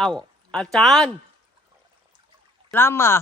เอ้าอาจารย์ล่ำอะ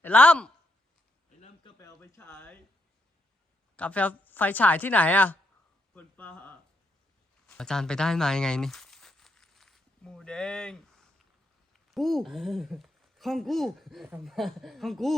ไอ้ล่ไอ้น้ำก็ไปเอาไปฉายำกาแฟไฟฉายที่ไหนอะคนป่าอาจารย์ไปได้มายังไงนี่หมูแดงกูของกูของกู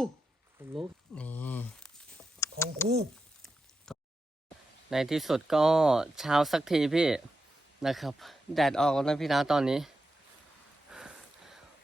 ผมรู้นี่ของกูในที่สุดก็เช้าสักทีพี่นะครับ แดดออกแล้วนะพี่นะตอนนี้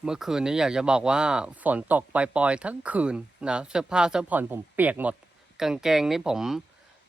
เมื่อคืนนี้อยากจะบอกว่าฝนตกปล่อยๆทั้งคืนนะเสื้อผ้าเสื้อผ่อนผมเปียกหมด กางเกงนี่ผม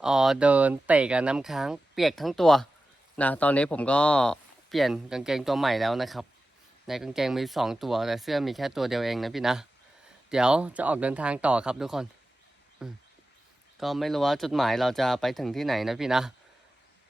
เออเดินเตะกับน้ำค้างเปียกทั้งตัวนะตอนนี้ผมก็เปลี่ยนกางเกงตัวใหม่แล้วนะครับ ในกางเกงมีสองตัวแต่เสื้อมีแค่ตัวเดียวเองนะพี่นะ เดี๋ยวจะออกเดินทางต่อครับทุกคนก็ไม่รู้ว่าจุดหมายเราจะไปถึงที่ไหนนะพี่นะ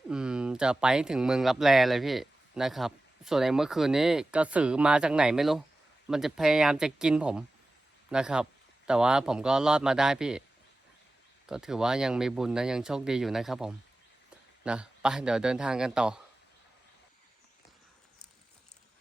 อืมจะไปถึงเมืองลับแลเลยพี่นะครับ ส่วนในเมื่อคืนนี้กระสือมาจากไหนไม่รู้ มันจะพยายามจะกินผมนะครับ แต่ว่าผมก็รอดมาได้พี่ ก็ถือว่ายังมีบุญนะยังโชคดีอยู่นะครับผมนะไปเดี๋ยวเดินทางกันต่อ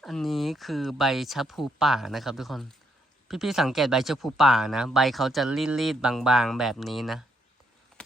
อันนี้คือใบชะพูป่านะครับทุกคน พี่ๆสังเกตใบชะพูป่านะ ใบเขาจะรีดๆบางๆแบบนี้นะ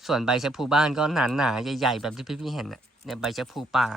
ส่วนใบชะพูบ้านก็หนาๆใหญ่ๆแบบที่พี่ๆเห็นนะเนี่ยใบชะพูป่า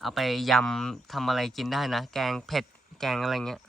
เอาไปยำทำอะไรกินได้นะ แกงเผ็ดแกงอะไรเงี้ย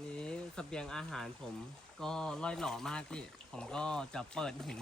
ตอนนี้เสบียงอาหารผมก็ล่อยหล่อมากพี่ ผมก็จะเปิดหิน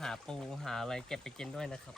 หาปูหาอะไรเก็บไปกินด้วยนะครับ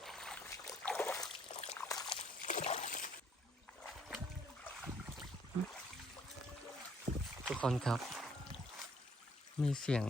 ทุกคนครับ มีเสียง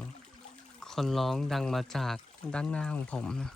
คนร้องดังมาจากด้านหน้าของผมนะ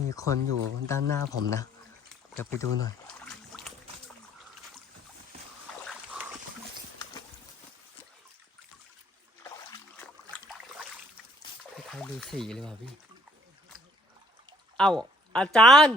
มีคนอยู่ด้านหน้าผมนะ เดี๋ยวไปดูหน่อย คล้ายๆดู สีเลยว่ะพี่ เอ้าอาจารย์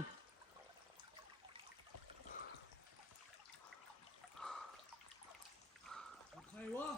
ใครวะ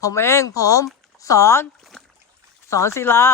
ผมเองผม สอน สอนศิลา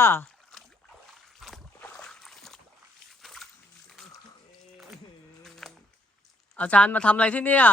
อาจารย์มาทำอะไรที่เนี่ย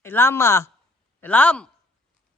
ไอ้ล่ำอะ ไอ้ล่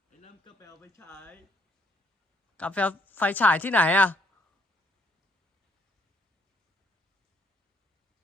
ไอ้น้ำก็ไปเอาไป ฉายำกับไฟไฟฉายที่ไหนอะ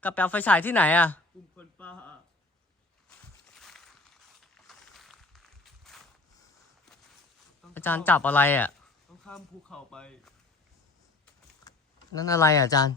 กับแปลไฟฉายที่ไหนอะกลุ่มคนป่าอาจารย์จับอะไรอะต้องข้ามภูเขาไป นั่นอะไรอะอาจารย์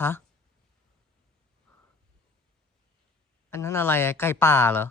ฮะอันนั้นอะไรอะไก่ป่าเหรอ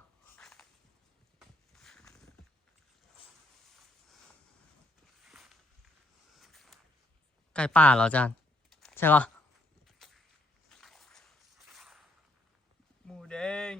ไก่ป่าเหรออาจารย์ใช่ปะหมูแดง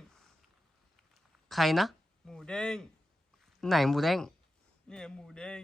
ใครนะ หมูแดงไหนหมูเด้งเนี่ยหมูแดง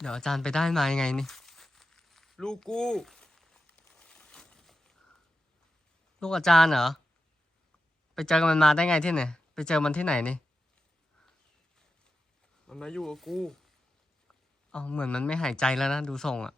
เดี๋ยวอาจารย์ไปได้มายังไงนี่ ลูกกูลูกอาจารย์เหรอ ไปเจอกันมันมาได้ไงที่ไหน ไปเจอมันที่ไหนนี่ มันมาอยู่กับกู อ๋อเหมือนมันไม่หายใจแล้วนะ ดูทรงอะ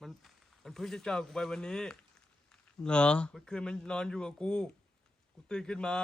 มันเพิ่งจะจากกูไปวันนี้ เหรอ เมื่อคืนมันนอนอยู่กับกู กูตื่นขึ้นมา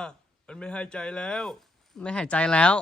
มันไม่หายใจแล้ว ไม่หายใจแล้ว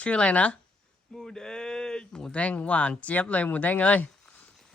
ชื่ออะไรนะ หมูแดงหมูเด้งหวานเจี๊ยบเลยหมูเด้งเอ้ย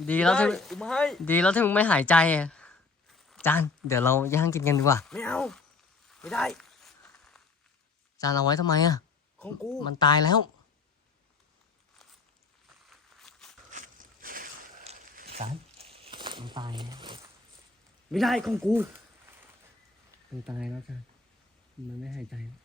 ดีแล้วที่ ได้กูไม่ให้ดีแล้วที่มึงไม่หายใจอะจาน เดี๋ยวเราย่างกินกันดีกว่า ไม่เอา ไม่ได้ จานเอาไว้ทำไมอะ ของกู มันตายแล้ว จานมันตายแล้วไม่ได้ของกูมันตายแล้วจานมันไม่หายใจแล้ว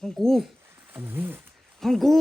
ของกูเอามานี่ของกู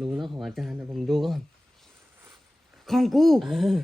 รู้แล้วของอาจารย์แต่ผมดูก่อนของกูเออ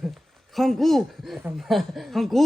ของกูเอามาของกู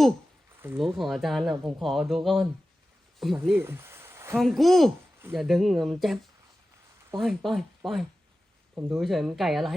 ผมรู้ของอาจารย์อะผมขอดูก่อนเอามานี่ของกู อย่าดึงมันเจ็บปล่อยปล่อยปล่อยผมดูเฉยๆมันไก่อะไร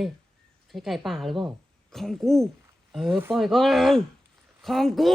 ใช่ไก่ป่าหรือเปล่า ของกู เออปล่อยก่อน ของกู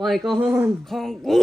ปล่อยก่อน ของกู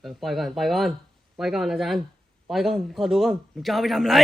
เออปล่อยก่อนปล่อยก่อนปล่อยก่อนอาจารย์ปล่อยก่อนขอดูก่อนมึงจะเอาไปทำอะไร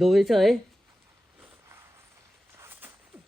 ดูเฉยๆ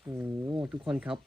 โอ้โหทุกคนครับ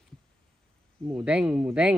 หมูเด้งหมูเด้ง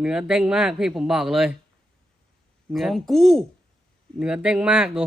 เนื้อเด้งมากพี่ผมบอกเลย เนื้ขอองกู เนื้อเด้งมากดู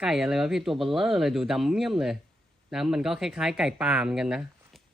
ไก่อะไรวะพี่ตัวเบลเลอร์เลยดูดำเมี่ยมเลย นะมันก็คล้ายๆ ไก่ป่าเหมือนกันนะ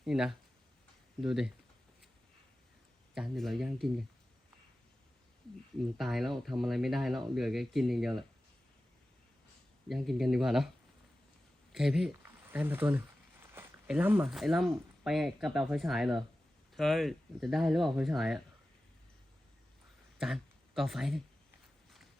นี่นะ ดูดิจานเดี๋ยวเราย่างกินกันมันตายแล้วทำอะไรไม่ได้แล้วเหลือแค่กินอย่างเดียวแหละย่างกินกันดีกว่าเนาะโอเคพี่ได้มาตัวหนึ่งไอ้ล่ำอะไอ้ล่ำไปกับเอาไฟฉายเหรอใช่มันจะได้หรือเปล่าไฟฉายอะจานก่อไฟเลย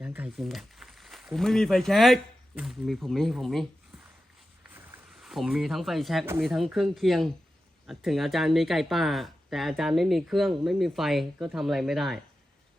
ย่างไก่กินกันกูไม่มีไฟแช็กอืมมีผมมีผมมี ผมมีทั้งไฟแช็กมีทั้งเครื่องเคียง ถึงอาจารย์มีไก่ป่า แต่อาจารย์ไม่มีเครื่องไม่มีไฟก็ทำอะไรไม่ได้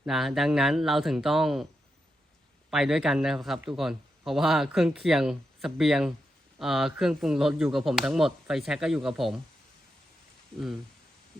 นะดังนั้นเราถึงต้องไปด้วยกันนะครับ ทุกคน เพราะว่าเครื่องเคียงสเสบียงเอ่อเครื่องปรุงรสอยู่กับผมทั้งหมดไฟแช็กก็อยู่กับผม อืม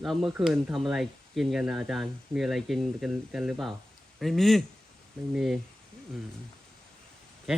แล้วเมื่อคืนทำอะไรกินกันนะอาจารย์ มีอะไรกินกันกันหรือเปล่า ไม่มี ไม่มี อืมโอเค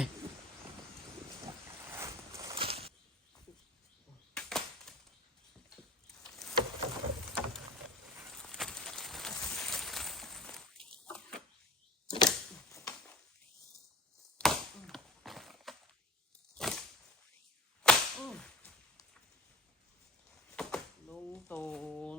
ลุงตู่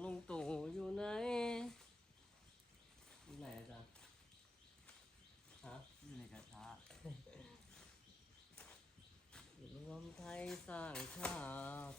ลุงตู่อยู่ไหน อยู่ไหนอาจารย์ฮะ อยู่ในกระทะ รวมไทยสร้างชาติ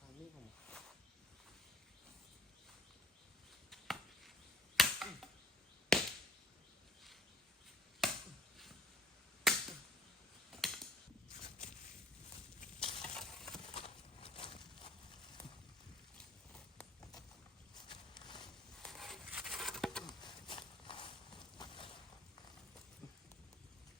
อันนี้ผม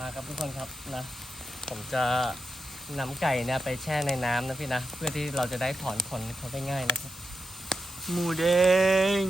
มาครับทุกคนครับนะ ผมจะนำไก่เนี่ยไปแช่ในน้ำนะพี่นะ เพื่อที่เราจะได้ถอนขนเขาได้ง่ายนะครับหมูแดง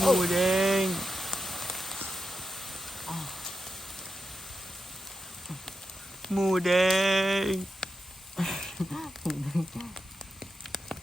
หมูแดงหมูแดง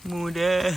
หมูแดง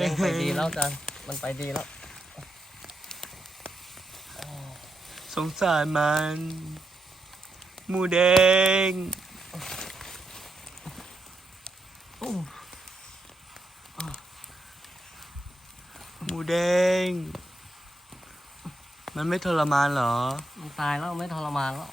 เด้งไปดีแล้วจันมันไปดีแล้ว สงสารมัน หมูแดงโอ้หมูแดง มันไม่ทรมานเหรอ มันตายแล้วไม่ทรมานแล้ว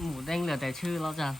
หมูเด้งเหลือแต่ชื่อแล้วจัน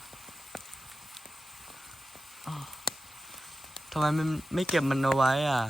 ทำไมมันไม่เก็บมันเอาไว้อะ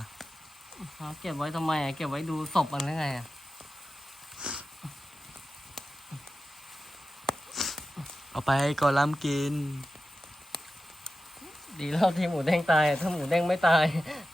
หาเก็บไว้ทำไมอะเก็บไว้ดูศพมันได้ไงอะ เอา ไปให้กอลัมกิน ดีแล้วที่หมูเด้งตาย ถ้าหมูเด้งไม่ตาย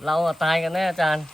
เราอะตายกันแน่อาจารย์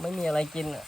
ไม่มีอะไรกินอะ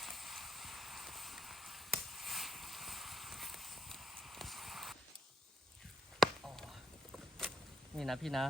นี่นะพี่นะ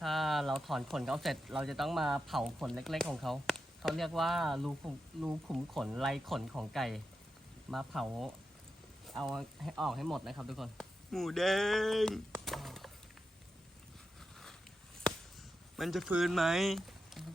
ถ้าเราถอนขนเขาเสร็จ เราจะต้องมาเผาขนเล็กๆของเขา เขาเรียกว่ารูขุมรูขุมขนไรขนของไก่ มาเผา เอาให้ออกให้หมดนะครับทุกคน หมูแดง มันจะฟื้นไหม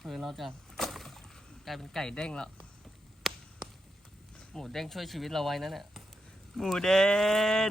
คือเราจะกลายเป็นไก่เด้งแล้ว หมูเด้งช่วยชีวิตเราไว้นั่นแหละหมูแดง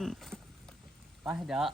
ไปเดี๋ยว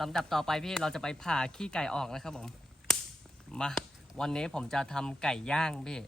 ลำดับต่อไปพี่เราจะไปผ่าขี้ไก่ออกนะครับผม มา วันนี้ผมจะทำไก่ย่างพี่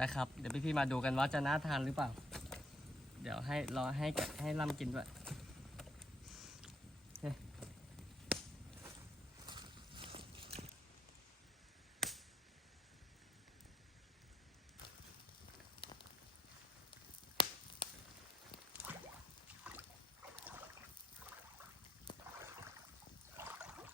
นะครับ เดี๋ยวพี่พี่ๆมาดูกันว่าจะน่าทานหรือเปล่า เดี๋ยวให้รอให้แกะให้ลำกินด้วย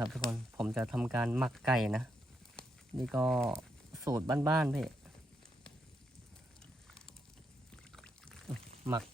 นะครับ ทุกคนผมจะทำการหมักไก่นะ นี่ก็สูตรบ้านๆพี่หมัก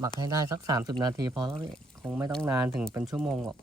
หมักให้ได้สักสามสิบนาทีพอแล้วพี่คงไม่ต้องนานถึงเป็นชั่วโมงหรอก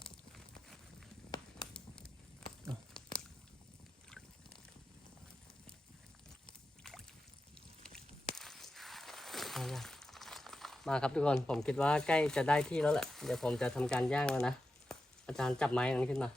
มาครับทุกคนผมคิดว่าใกล้จะได้ที่แล้วแหละ เดี๋ยวผมจะทำการย่างแล้วนะ อาจารย์จับไม้นั้นขึ้นมา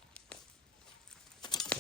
จ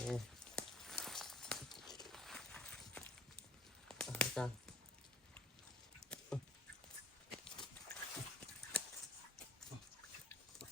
ารย์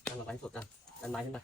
ดันมาไว้สุดจ้ะดันไม้ขึ้นไป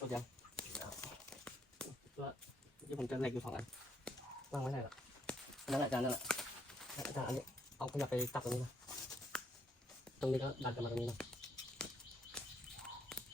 สุดยังว่าที่ผมจะเล็กอยู่สองอันวางไว้ไหนล่ะนั่นแหละจารย์นั่นแหละอาจารย์อันนี้เอาขยับไปตักตรงนี้นะตรงนี้ก็ดันกันมาตรงนี้นะ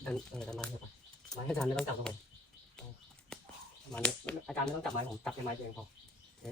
ดันเออดันไม้เข้าไป ไม้อาจารย์ไม่ต้องจับครับผมอามันอาจารย์ไม่ต้องจับไม้ผมจับแค่ไม้เองพอโอเค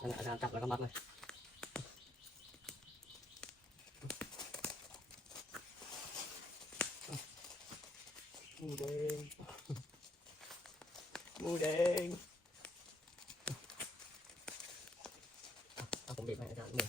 นั่นแหละอาจารย์จับแล้วก็มัดเลยหมูแดงหมูแดงเอาผมบีบให้อาจารย์หมุน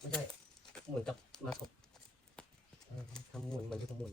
ไม่ใช่หมุนกับมาถกเออทำหมุนเหมือนที่ผมหมุน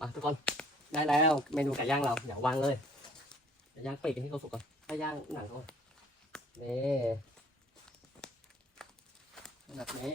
มาทุกคนได้แล้วเมนูไก่ย่างเราเดี๋ยววางเลยเดี๋ยวย่างปีกให้เขาสุกก่อนถ้าย่างหนังเขาเนี่แบบนี้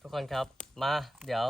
ทุกคนครับมาเดี๋ยว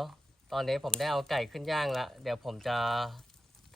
ตอนนี้ผมได้เอาไก่ขึ้นย่างแล้ว เดี๋ยวผมจะ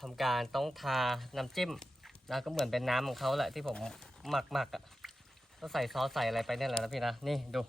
ทำการต้องทาน้ำจิ้มนะก็เหมือนเป็นน้ำของเขาแหละที่ผมหมักหมักอะก็ใส่ซอสใส่อะไรไปเนี่ยแหละนะพี่นะนี่ดู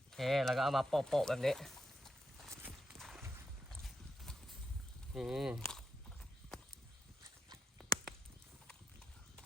โอเคแล้วก็เอามาโปะๆแบบนี้นี่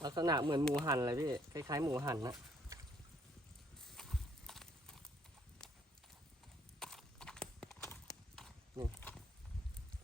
ลักษณะเหมือนหมูหั่นเลยพี่คล้ายๆหมูหั่นนะ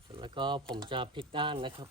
เสร็จแล้ว ก็ผมจะพลิกด้านนะครับ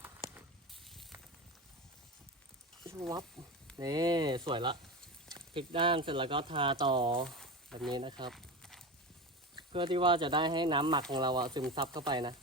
ชวับนี่สวยละพลิกด้านเสร็จแล้วก็ทาต่อแบบนี้นะครับ เพื่อที่ว่าจะได้ให้น้ำหมักของเราอะซึมซับเข้าไปนะ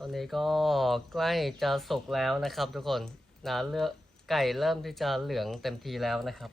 ตอนนี้ก็ใกล้จะสุกแล้วนะครับ ทุกคนนะเลือกไก่เริ่มที่จะเหลืองเต็มทีแล้วนะครับ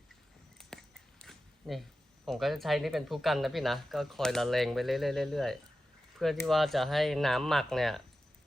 นี่ผมก็จะใช้นี่เป็นผู้กันนะพี่นะ ก็คอยละเลงไปเรื่อยๆเรื่อยๆเพื่อที่ว่าจะให้น้ำหมักเนี่ย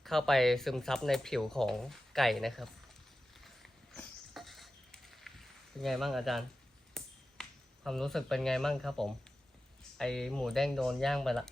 เข้าไปซึมซับในผิวของไก่นะครับเป็นไงบ้างอาจารย์ ความรู้สึกเป็นไงบ้างครับผม ไอหมูแดงโดนย่างไปละ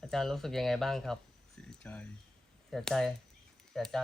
อาจารย์รู้สึกยังไงบ้างครับ เสียใจ เสียใจ เสียใจ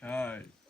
ใช่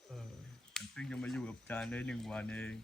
อืมฉันเพิ่งจะมาอยู่กับจานได้หนึ่งวันเอง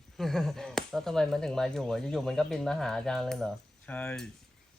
แล้วทำไมมันถึงมาอยู่อะอยู่ๆมันก็บินมาหาอาจารย์เลยเหรอใช่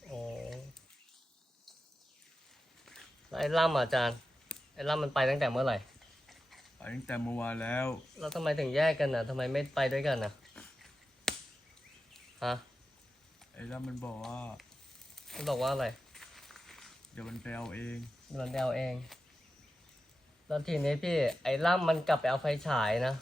โอ้แล้วไอ้ล่ำอะอาจารย์ ไอ้ล่ำมันไปตั้งแต่เมื่อไหร่ ไปตั้งแต่เมื่อวานแล้ว แล้วทำไมถึงแยกกันอะทำไมไม่ไปด้วยกันอะฮะไอ้ล่ามันบอกว่ามันบอกว่าอะไร เดี๋ยวมันไปเอาเอง มันไปเอาเอง แล้วทีนี้พี่ ไอ้ล่ำมันกลับไปเอาไฟฉายนะ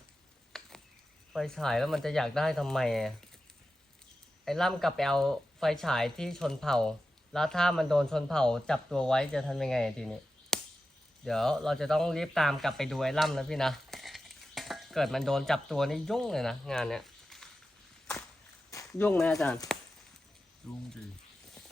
ไฟฉายแล้วมันจะอยากได้ทำไมอะไอ้ล่ำกลับไปเอาไฟฉายที่ชนเผ่า แล้วถ้ามันโดนชนเผ่าจับตัวไว้จะทำยังไงทีนี้ เดี๋ยวเราจะต้องรีบตามกลับไปดูไอ้ล่ำนะพี่นะ เกิดมันโดนจับตัวนี่ยุ่งเลยนะงานเนี้ย ยุ่งไหมอาจารย์ยุ่งดิ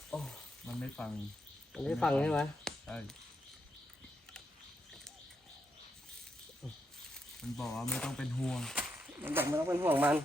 โอ้ มันไม่ฟัง มันได้ฟังใช่ไหมใช่มันบอกว่าไม่ต้องเป็นห่วง มันบอกไม่ต้องเป็นห่วงมัน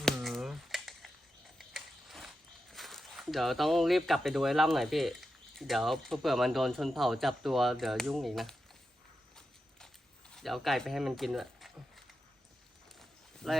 เออเดี๋ยวต้องรีบกลับไปดูไอ้ล่ำหน่อยพี่ เดี๋ยวเผื่อมันโดนชนเผ่าจับตัวเดี๋ยวยุ่งอีกนะ เดี๋ยวเอาไก่ไปให้มันกินด้วยแล้ว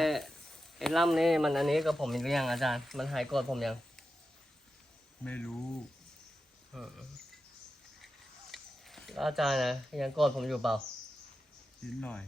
ไอ้ล่ำนี่มันอันนี้กับผมอีกหรือยังอาจารย์ มันหายโกรธผมยัง ไม่รู้เออ แล้วอาจารย์นะยังโกรธผมอยู่เปล่านิดหน่อย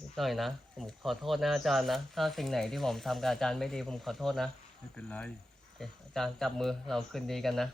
นิดหน่อยนะ ผมขอโทษนะอาจารย์นะ ถ้าสิ่งไหนที่ผมทำกับอาจารย์ไม่ดีผมขอโทษนะ ไม่เป็นไร โอเค อาจารย์จับมือเราคืนดีกันนะ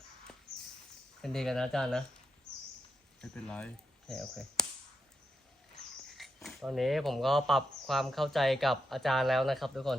คืนดีกันนะอาจารย์นะ ไม่เป็นไร โอเคโอเค ตอนนี้ผมก็ปรับความเข้าใจกับอาจารย์แล้วนะครับ ทุกคน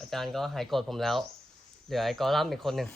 อาจารย์ก็หายโกรธผมแล้ว เหลือไอ้กอลัมน์อีกคนหนึ่ง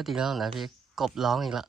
ดอีกแล้วนะพี่กบร้องอีกแล้ว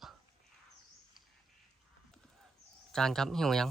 จานครับหิวยัง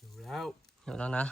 อยู่แล้วหิวแล้วนะ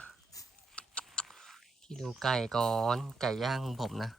พี่ดูไก่ก่อนไก่ย่างของผมนะ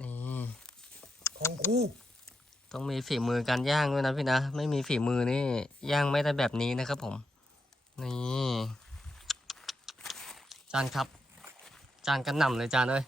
นี่ของกูต้องมีฝีมือการย่างด้วยนะพี่นะไม่มีฝีมือนี่ย่างไม่ได้แบบนี้นะครับผมนี่จานครับ จานกันหน่ำเลยจานเลย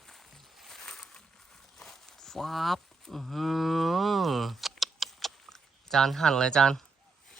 ฟับอือหือ จานหั่นเลยจาน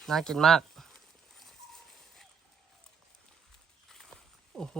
น่ากินมาก โอ้โห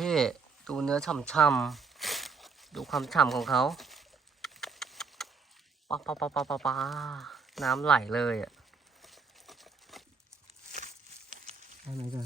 พี่ ดูเนื้อฉ่ำๆ ดูความฉ่ำของเขาป๊าป๊าป๊าป๊าป๊าน้ำไหลเลยอะได้ไหมจ๊ะ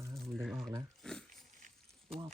าผมดึงออกนะว้าว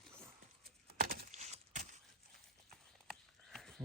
โอเค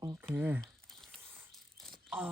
โอเคอ๋อ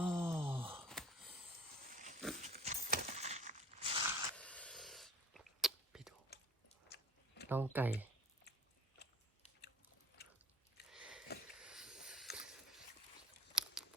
พี่ดูน่อง ไก่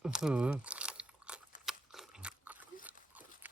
อือหือ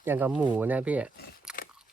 อย่างกับหมูเนี่ยพี่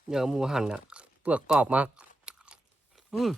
อย่างกับหมูหั่นอะเปลือกกรอบมาก อืม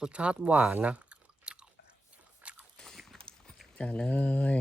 รสชาติหวานนะจานเอ้ย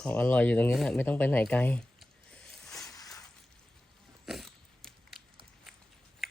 ของอร่อยอยู่ตรงนี้แหละ ไม่ต้องไปไหนไกล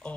โอ้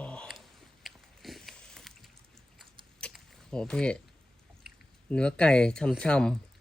โห พี่ เนื้อไก่ช่ำๆ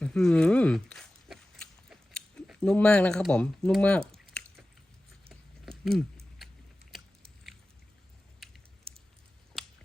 อื้อหือนุ่มมากนะครับผม นุ่มมาก อืม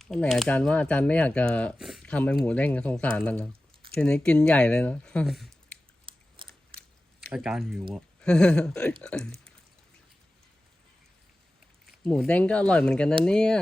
วันไหนอาจารย์ว่าอาจารย์ไม่อยากจะทำไอหมูเด้งสงสารมันนะทีนี้กินใหญ่เลยนะ อาจารย์หิวอะ หมูเด้งก็อร่อยเหมือนกันนะเนี่ย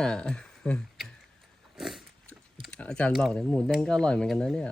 อาจารย์บอกเลยหมูเด้งก็อร่อยเหมือนกันนะเนี่ย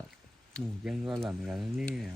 หมูย่างก็หลับกันแล้วเนี่ย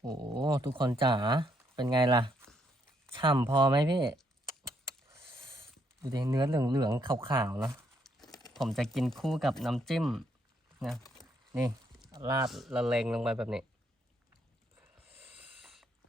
โอ้ทุกคนจ๋าเป็นไงล่ะ ฉ่ำพอไหมพี่ดูดิเนื้อเหลืองๆขาวๆนะ ผมจะกินคู่กับน้ำจิ้มนะนี่ราดละเลงลงไปแบบนี้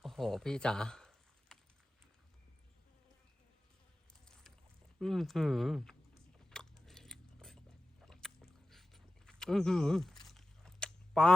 โอ้โห พี่จ๋า อือหือ อือหือปลา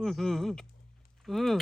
อือหือ อืม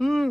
อืม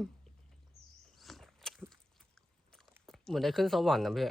เหมือนได้ขึ้นสวรรค์นะพี่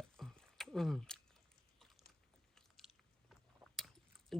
อืม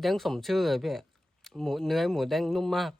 เด้งสมชื่อเลยพี่หมูเนื้อหมูเด้งนุ่มมาก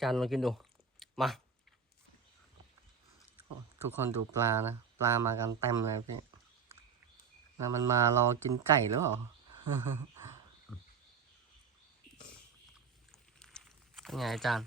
จานมากินดู มาโอ้ ทุกคนดูปลานะ ปลามากันเต็มเลยพี่แล้วมันมารอกินไก่หรือเปล่าเป็นไงอาจารย์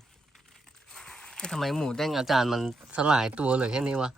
เอ๊ะทำไมหมูเด้งอาจารย์มันสลายตัวเหลือแค่นี้วะ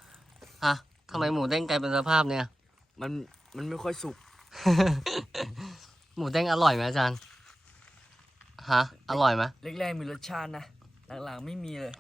ฮะทำไมหมูเด้งกลายเป็นสภาพเนี่ย มันมันไม่ค่อยสุก หมูเด้งอร่อยไหมอาจารย์ ฮะ อร่อยไหมแรกๆมีรสชาตินะ หลังๆไม่มีเลย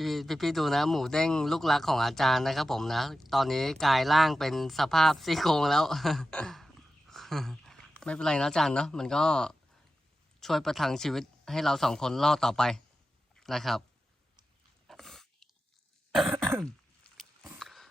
พี่พี่พี่ดูนะ หมูเด้งลูกรักของอาจารย์นะครับผมนะ ตอนนี้กลายร่างเป็นสภาพซี่โครงแล้ว ไม่เป็นไรนะอาจารย์เนาะมันก็ช่วยประทังชีวิตให้เราสองคนรอดต่อไปนะครับ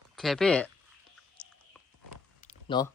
โอเคพี่ เนาะ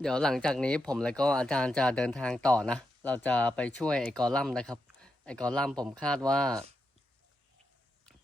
เดี๋ยวหลังจากนี้ผมแล้วก็อาจารย์จะเดินทางต่อนะ เราจะไปช่วยไอ้กอลัมนะครับ ไอ้กอลัมผมคาดว่า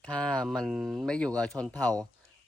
ถ้ามันไม่อยู่กับชนเผ่า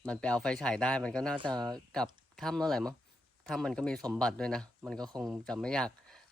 มันไปเอาไฟฉายได้ มันก็น่าจะกลับถ้ำแล้วแหละมั้งถ้ำมันก็มีสมบัติด้วยนะ มันก็คงจะไม่อยาก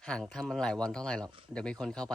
ห่างถ้ำมันหลายวันเท่าไหร่หรอก เดี๋ยวมีคนเข้าไป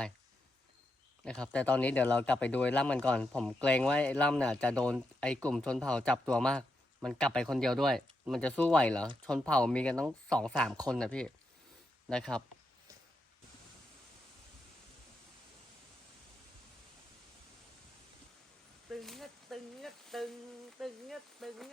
นะครับ แต่ตอนนี้เดี๋ยวเรากลับไปดูไอ้ล่ำกันก่อน ผมเกรงว่าไอ้ล่ำเนี่ยจะโดนไอ้กลุ่มชนเผ่าจับตัวมาก มันกลับไปคนเดียวด้วย มันจะสู้ไหวเหรอ ชนเผ่ามีกันต้องสองสามคนนะพี่ นะครับ ตึงอะตึงอะตึงตึง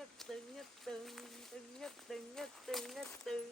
อะ ตึงตึงตึงตึงตึงตึงตึง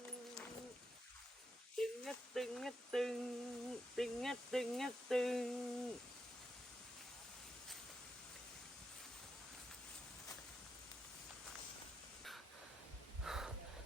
ตึงตึงตึงตึงตึงอะตึง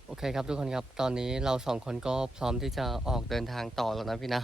โอเคครับทุกคนครับตอนนี้เราสองคนก็พร้อมที่จะออกเดินทางต่อแล้วนะพี่นะ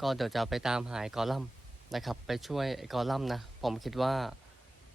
ก็เดี๋ยวจะไปตามหาไอ้กอลัมนะครับ ไปช่วยไอ้กอลัมนะ ผมคิดว่า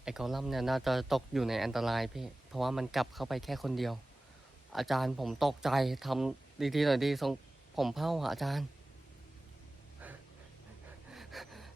ไอ้กอลัมน์เนี่ยน่าจะตกอยู่ในอันตรายพี่ เพราะว่ามันกลับเข้าไปแค่คนเดียว อาจารย์ผมตกใจทำดีๆหน่อยดีทรงผมเผ้าหาอาจารย์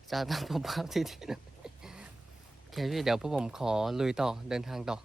อาจารย์ทำผมเผ้าดีๆหน่อยโอเคพี่เดี๋ยวพวกผมขอลุยต่อเดินทางต่อ